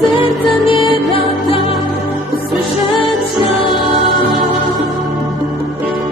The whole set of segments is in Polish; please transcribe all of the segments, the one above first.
serca nie da tak usłyszeć ja.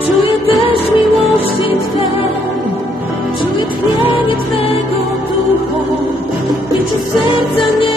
Czuję też miłości Twe, czuję tchnienie Twego duchu, wiecie serca nie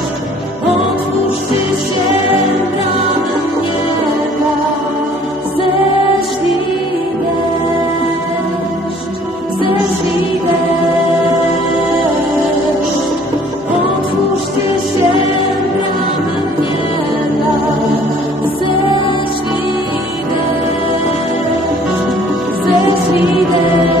see them.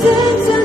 presence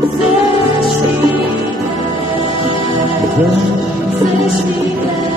Thank you.